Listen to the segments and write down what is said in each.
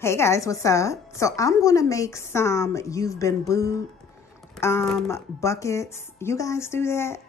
Hey guys, what's up? So I'm to make some You've Been Booed um, buckets. You guys do that?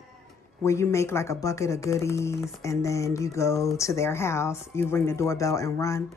Where you make like a bucket of goodies and then you go to their house, you ring the doorbell and run.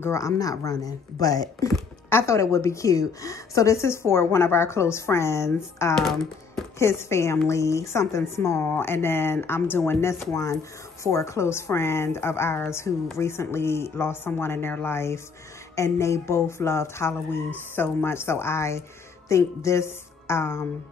Girl, I'm not running, but I thought it would be cute. So this is for one of our close friends, um, his family, something small. And then I'm doing this one for a close friend of ours who recently lost someone in their life and they both loved Halloween so much. So I think this um,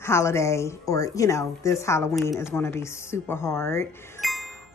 holiday or, you know, this Halloween is going to be super hard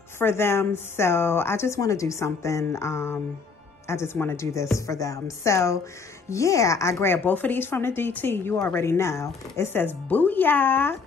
for them. So I just want to do something. Um, I just want to do this for them. So yeah, I grabbed both of these from the DT. You already know. It says Booyah.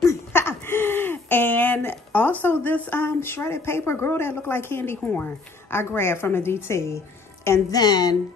and also this um, shredded paper, girl, that looked like candy corn. I grabbed from the DT. And then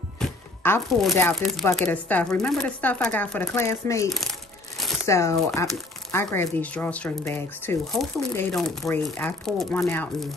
I pulled out this bucket of stuff. Remember the stuff I got for the classmates? So I, I grabbed these drawstring bags too. Hopefully they don't break. I pulled one out and,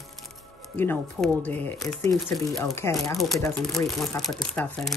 you know, pulled it. It seems to be okay. I hope it doesn't break once I put the stuff in.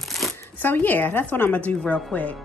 So yeah, that's what I'm going to do real quick.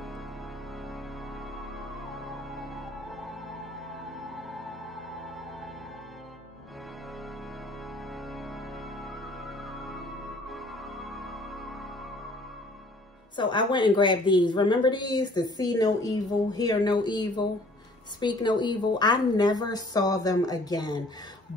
So I went and grabbed these. Remember these? The see no evil, hear no evil, speak no evil. I never saw them again,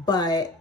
but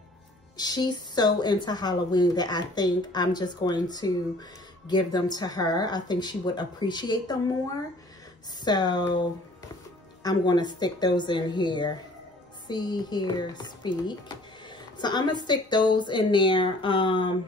she's so into Halloween that I think I'm just going to give them to her. I think she would appreciate them more. So I'm going to stick those in here. See, hear, speak. So I'm going to stick those in there. Um,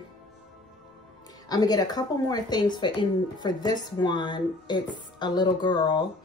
I'm gonna get a couple more things for in for this one. It's a little girl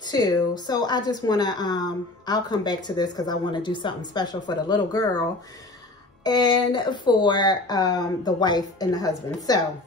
too. So I just wanna, um, I'll come back to this because I wanna do something special for the little girl and for um, the wife and the husband. So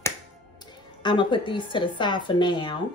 I'm gonna put these to the side for now.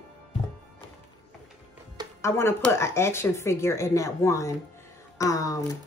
I wanna put an action figure in that one. Um,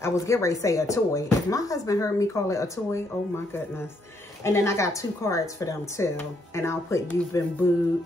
I was getting ready to say a toy. If my husband heard me call it a toy, oh my goodness. And then I got two cards for them too. And I'll put You've Been Booed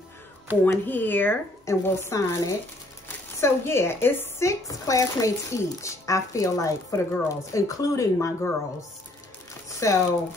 on here and we'll sign it. So yeah, it's six classmates each, I feel like, for the girls, including my girls. So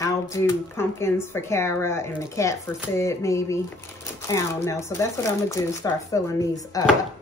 I'll do pumpkins for Kara and the cat for Sid, maybe. I don't know. So that's what I'm going to do, start filling these up.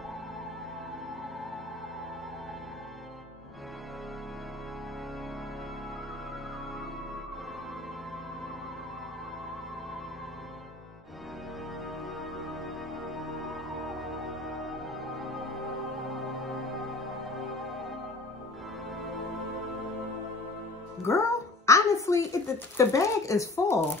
Girl, honestly, the, the bag is full.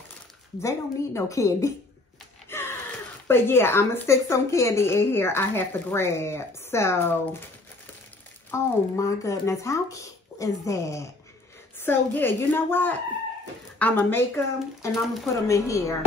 They don't need no candy. but yeah, I'm going to stick some candy in here I have to grab. So, oh my goodness, how cute is that? So yeah, you know what? I'm going to make them and I'm going to put them in here.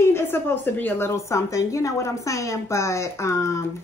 Mean, it's supposed to be a little something, you know what I'm saying? But um,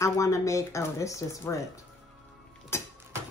I want to make, oh, this just ripped.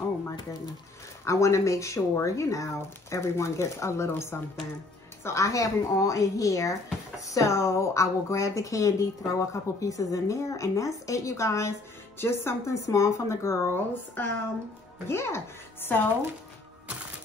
Oh my goodness. I want to make sure, you know, everyone gets a little something. So I have them all in here. So I will grab the candy, throw a couple pieces in there, and that's it, you guys. Just something small from the girls. Um, yeah. So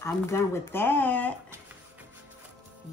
I'm done with that.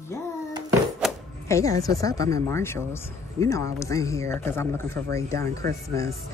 Yes. Hey guys, what's up? I'm at Marshall's. You know I was in here because I'm looking for Rae Dunn Christmas.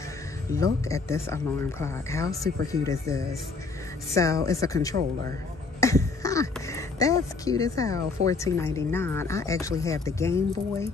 Look at this alarm clock. How super cute is this? So it's a controller. That's cute as hell. $14.99. I actually have the Game Boy.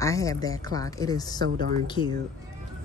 I have that clock. It is so darn cute.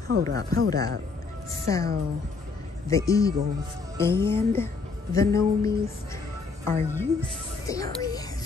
Hold up, hold up. So the Eagles and the Nomies. Are you serious?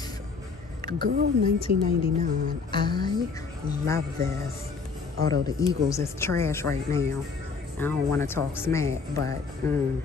Girl, 1999. I love this. Although the Eagles is trash right now. I don't want to talk smack, but mm.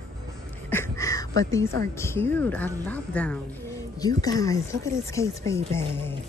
but these are cute. I love them. You guys, look at this case baby.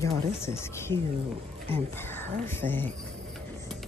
Y'all, this is cute and perfect.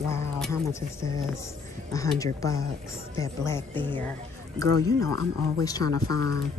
Wow, how much is this? A hundred bucks. That black there. Girl, you know I'm always trying to find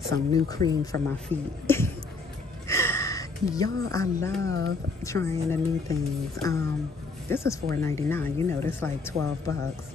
some new cream for my feet. Y'all, I love trying the new things. Um, this is $4.99. You know, this like 12 bucks.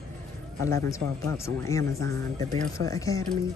11, 12 bucks on Amazon. The Barefoot Academy.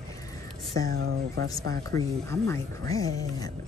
So, Rough Spot Cream. I might grab.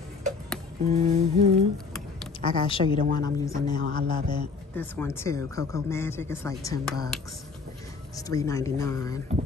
Mm-hmm. I gotta show you the one I'm using now. I love it. This one too, Cocoa Magic. It's like 10 bucks. It's $3.99.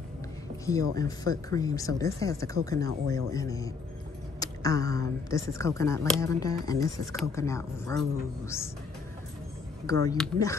Heel and foot cream. So this has the coconut oil in it. Um, this is coconut lavender and this is coconut rose. Girl, you know,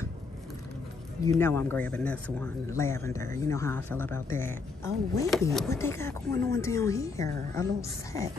you know I'm grabbing this one, lavender. You know how I feel about that. Oh, wait, what they got going on down here? A little set.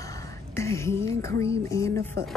the hand cream and the foot.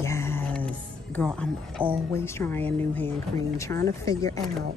Yes. Girl, I'm always trying new hand cream, trying to figure out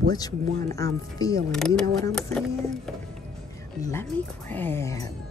which one I'm feeling. You know what I'm saying? Let me grab.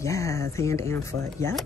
Yes, hand and foot. Yep.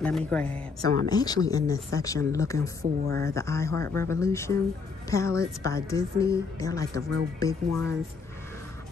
Let me grab. So I'm actually in this section looking for the I Heart Revolution palettes by Disney. They're like the real big ones.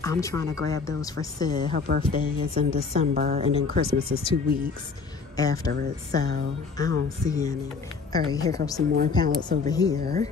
I'm trying to grab those for Sid. Her birthday is in December and then Christmas is two weeks after it. So I don't see any. All right, here comes some more palettes over here.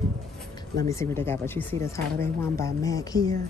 Let me see what they got. But you see this holiday one by MAC here?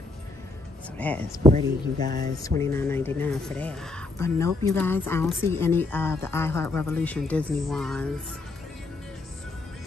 So that is pretty, you guys. $29.99 for that. But nope, you guys, I don't see any of the iHeart Revolution Disney ones.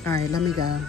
All right, let me go.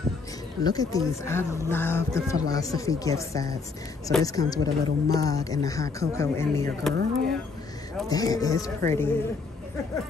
Look at these. I love the philosophy gift sets. So this comes with a little mug and the hot cocoa in there. Girl, that is pretty.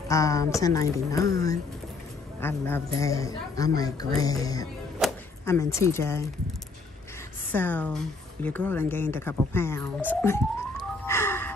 Um, $10.99. I love that. I might grab. I'm in TJ. So your girl done gained a couple pounds.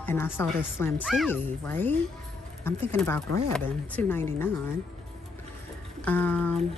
and I saw this slim tea, right? I'm thinking about grabbing $2.99. Um,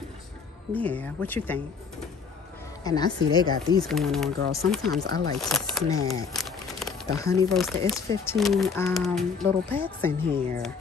yeah, what you think? And I see they got these going on, girl. Sometimes I like to snack. The honey roaster is 15 um, little packs in here.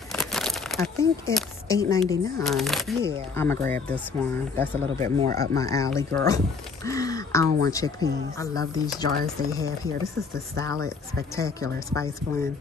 I think it's $8.99. Yeah, I'm gonna grab this one. That's a little bit more up my alley, girl. I don't want chickpeas. I love these jars they have here. This is the Salad Spectacular Spice Blend.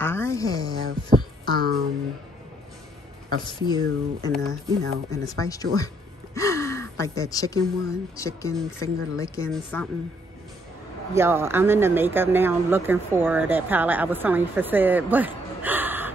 I have um, a few in the, you know, in the spice drawer. like that chicken one, chicken finger licking something. Y'all, I'm in the makeup now looking for that palette I was telling you for Sid, but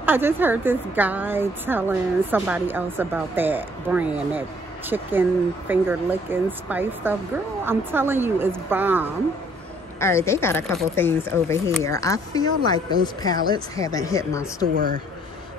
I just heard this guy telling somebody else about that brand, that chicken finger licking spice stuff. Girl, I'm telling you, it's bomb. All right, they got a couple things over here. I feel like those palettes haven't hit my store,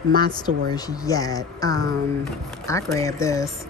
my stores yet. Um, I grabbed this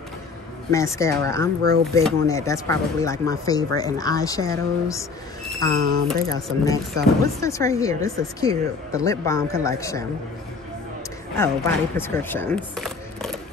mascara. I'm real big on that. That's probably like my favorite in eyeshadows. Um, they got some next stuff. What's this right here? This is cute. The lip balm collection. Oh, body prescriptions.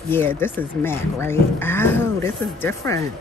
Yeah, this is MAC, right? Oh, this is different.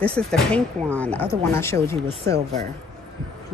This is the pink one. The other one I showed you was silver.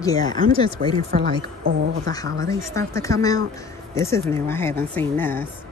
Yeah, I'm just waiting for like all the holiday stuff to come out. This is new. I haven't seen this.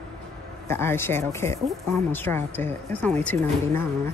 The eyeshadow kit. Oh, almost dropped it. It's only $2.99.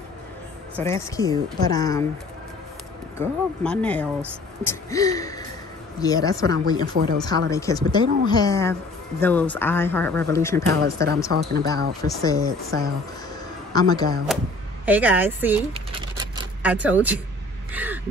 So that's cute. But, um, girl, my nails. yeah, that's what I'm waiting for, those holiday kits. But they don't have those I Heart Revolution palettes that I'm talking about for Sid. So I'm going to go. Hey guys, see? I told you.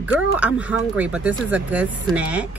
Girl, I'm hungry, but this is a good snack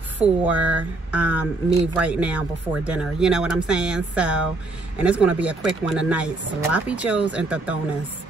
for um, me right now before dinner. You know what I'm saying? So, and it's going to be a quick one tonight. Sloppy Joe's and Totones.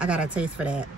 I got a taste for that.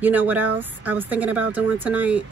You know what else I was thinking about doing tonight?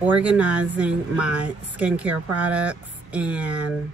Organizing my skincare products and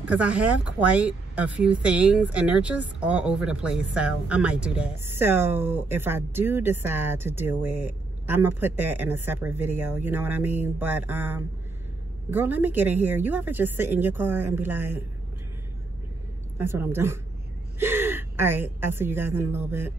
because I have quite a few things and they're just all over the place. So I might do that. So if I do decide to do it, I'm gonna put that in a separate video. You know what I mean? But um, girl, let me get in here. You ever just sit in your car and be like, that's what I'm doing. all right, I'll see you guys in a little bit.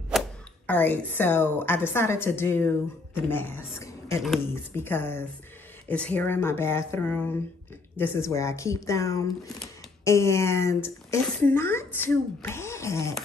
All right, so I decided to do the mask at least because it's here in my bathroom. This is where I keep them. And it's not too bad,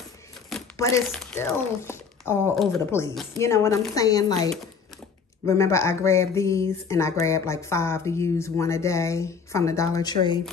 but it's still all over the place. You know what I'm saying? Like, remember I grabbed these and I grabbed like five to use one a day from the Dollar Tree.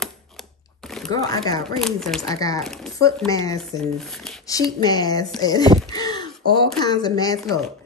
Girl, I got razors. I got foot masks and sheet masks and all kinds of masks. Look,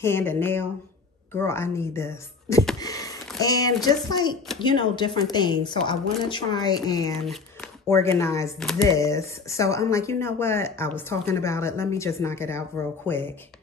hand and nail. Girl, I need this. and just like, you know, different things. So I want to try and organize this. So I'm like, you know what? I was talking about it. Let me just knock it out real quick.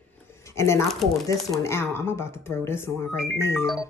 And then I pulled this one out. I'm about to throw this on right now.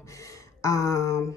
Um,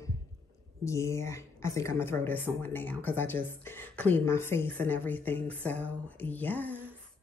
yeah, I think I'm going to throw this on now because I just cleaned my face and everything. So, yes.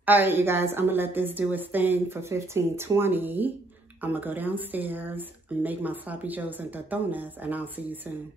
All right, you guys, I'm going to let this do its thing for 15, 20. I'm to go downstairs and make my sloppy joes and totones, and I'll see you soon.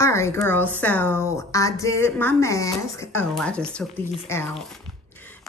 All right, girls, so I did my mask. Oh, I just took these out.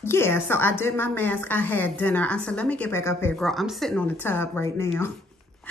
Yeah, so I did my mask. I had dinner. I said, let me get back up here, girl. I'm sitting on the tub right now.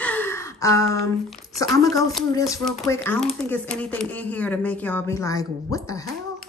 um, so I'm to go through this real quick. I don't think it's anything in here to make y'all be like, what the hell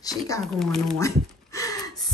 she got going on?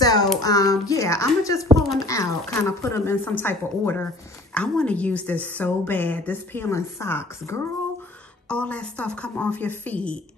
So, um, yeah, I'm to just pull them out, kind of put them in some type of order. I want to use this so bad. This peeling socks. Girl, all that stuff come off your feet.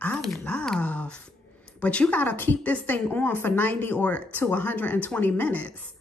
I love. But you got to keep this thing on for 90 or to 120 minutes.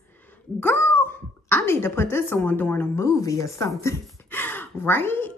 Girl, I need to put this on during a movie or something. right?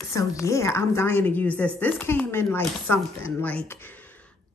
So, yeah, I'm dying to use this. This came in like something like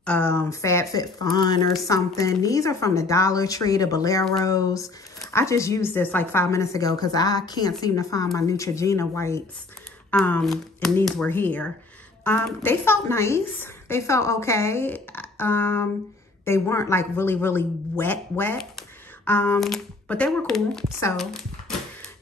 um, FabFitFun or something. These are from the Dollar Tree, the Boleros. I just used this like five minutes ago because I can't seem to find my Neutrogena wipes. Um, and these were here. Um, they felt nice. They felt okay. Um, they weren't like really, really wet, wet. Um, but they were cool. So,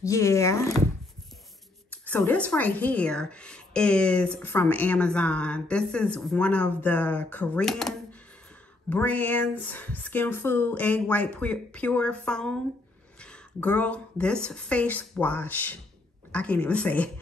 yeah. So this right here is from Amazon. This is one of the Korean brands, Skin Food Egg White Pure, Pure Foam. Girl, this face wash, I can't even say it.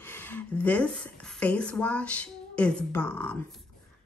This face wash is bomb.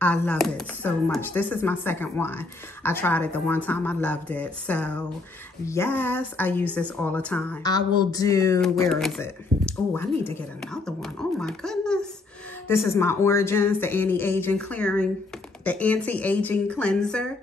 I love it so much. This is my second one. I tried it the one time. I loved it. So, yes, I use this all the time. I will do, where is it? Oh, I need to get another one. Oh, my goodness. This is my Origins, the anti-aging clearing, the anti-aging cleanser.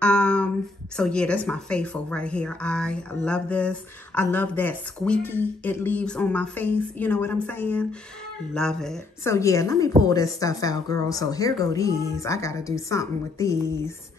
Um, so yeah, that's my faithful right here. I love this. I love that squeaky it leaves on my face. You know what I'm saying? Love it. So yeah, let me pull this stuff out, girl. So here go these. I got to do something with these.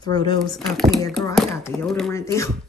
Throw those up here. Girl, I got deodorant down.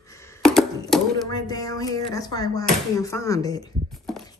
deodorant down here. That's probably why I can't find it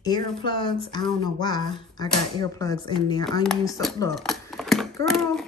earplugs. I don't know why I got earplugs in there I unused. So look, girl.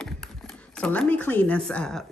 So let me clean this up.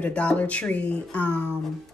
Through the Dollar Tree um,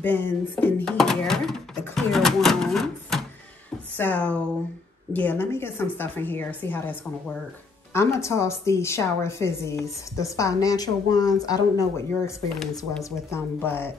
bins in here, the clear ones. So yeah, let me get some stuff in here, see how that's gonna work. I'm gonna toss the Shower Fizzies, the Spa Natural ones. I don't know what your experience was with them, but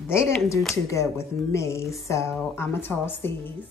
they didn't do too good with me. So I'm gonna toss these.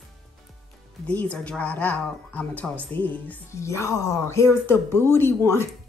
These are dried out. I'm gonna toss these. Y'all, here's the booty one.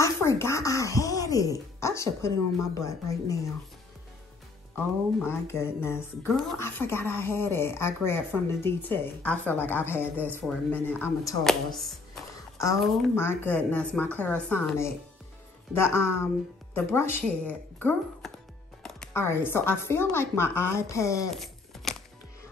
I forgot I had it. I should put it on my butt right now. Oh my goodness. Girl, I forgot I had it. I grabbed from the DT. I feel like I've had this for a minute. I'm a toss. Oh my goodness, my Clarisonic. The um the brush head. Girl. All right, so I feel like my iPad,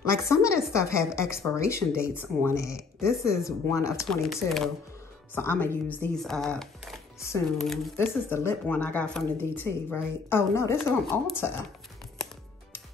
Like some of this stuff have expiration dates on it. This is one of 22. So I'm gonna use these up soon. This is the lip one I got from the DT, right? Oh no, this is from Ulta.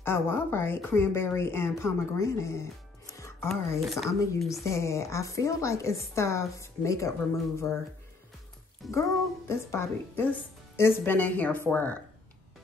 Oh, all right, cranberry and pomegranate. All right, so I'm gonna use that. I feel like it's stuff, makeup remover. Girl, this Bobby, this, it's been in here for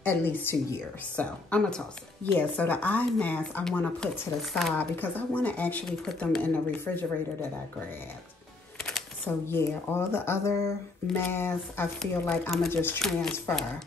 at least two years. So I'm gonna toss it. Yeah, so the eye mask I wanna put to the side because I wanna actually put them in the refrigerator that I grabbed. So yeah, all the other masks, I feel like I'm gonna just transfer.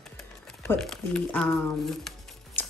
Put the, um,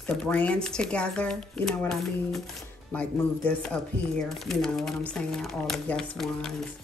the brands together, you know what I mean? Like move this up here, you know what I'm saying? All the Yes ones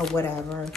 or whatever.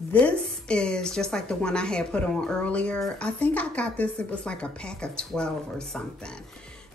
This is just like the one I had put on earlier. I think I got this, it was like a pack of 12 or something.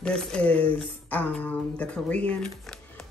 This is um, the Korean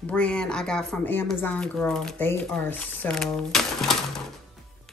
brand I got from Amazon, girl. They are so,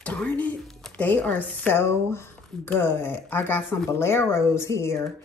darn it. They are so good. I got some Boleros here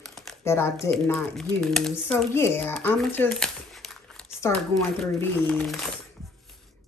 that I did not use. So yeah, I'm gonna just start going through these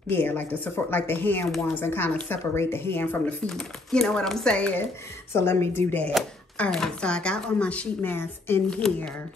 yeah, like the support, like the hand ones and kind of separate the hand from the feet. You know what I'm saying? So let me do that. All right, so I got all my sheet masks in here.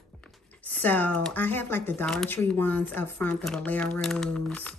So I have like the Dollar Tree ones up front, the Boleros,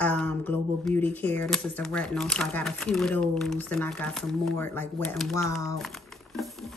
um, Global Beauty Care. This is the retinol, so I got a few of those. Then I got some more like Wet and Wild.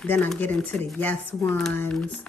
Then I get into the Yes ones.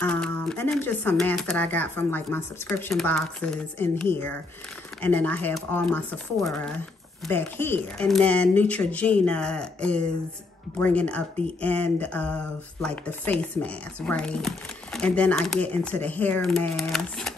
Um, and then just some masks that I got from like my subscription boxes in here. And then I have all my Sephora back here. And then Neutrogena is bringing up the end of like the face mask, right? And then I get into the hair mask.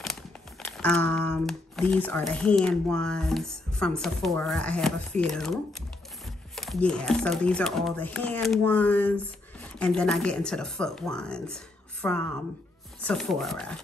Um, these are the hand ones from Sephora. I have a few. Yeah, so these are all the hand ones. And then I get into the foot ones from Sephora.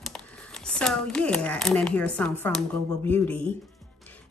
So yeah, and then here's some from Global Beauty.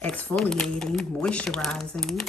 Exfoliating, moisturizing.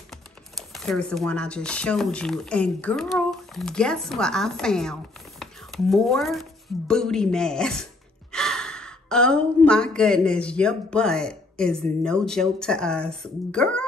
Here's the one I just showed you. And girl, guess what I found? More booty mass. oh my goodness, your butt is no joke to us. Girl,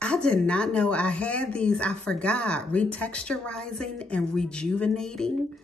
I did not know I had these. I forgot. Retexturizing and rejuvenating.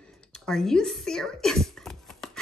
Are you serious?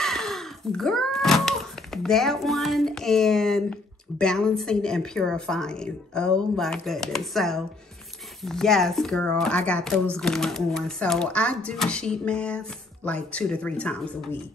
Girl, that one and balancing and purifying. Oh my goodness. So yes, girl, I got those going on. So I do sheet masks like two to three times a week.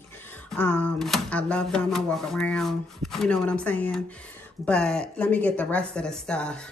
Um, I love them. I walk around, you know what I'm saying? But let me get the rest of the stuff.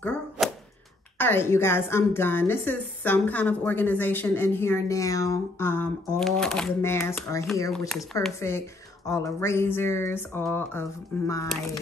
Girl, all right, you guys, I'm done. This is some kind of organization in here now. Um, all of the masks are here, which is perfect. All the razors, all of my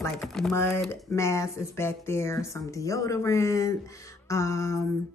like mud mask is back there. Some deodorant. Um,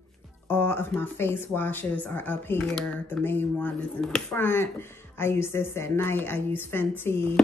all of my face washes are up here. The main one is in the front. I use this at night. I use Fenty.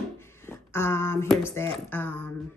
Um, here's that um,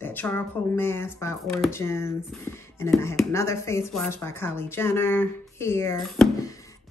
that charcoal mask by Origins. And then I have another face wash by Kylie Jenner here.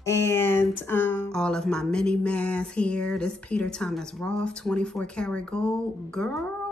And um, all of my mini masks here. This Peter Thomas Roth 24 karat gold. Girl,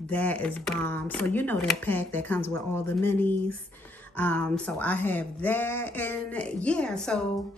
that is bomb. So you know that pack that comes with all the minis. Um, so I have that. And yeah, so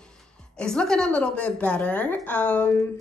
it's looking a little bit better. Um,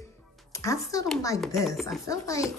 I still don't like this. I feel like,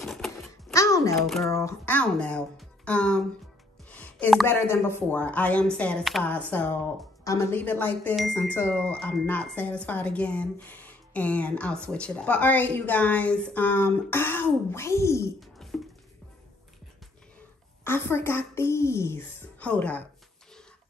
I don't know, girl. I don't know. Um, it's better than before. I am satisfied. So I'm going to leave it like this until I'm not satisfied again. And I'll switch it up. But all right, you guys. Um, oh, wait. I forgot these. Hold up.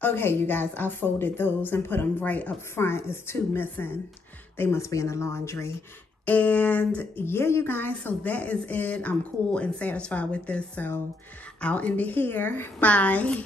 Okay, you guys, I folded those and put them right up front. It's two missing. They must be in the laundry. And yeah, you guys, so that is it. I'm cool and satisfied with this. So I'll end it here. Bye.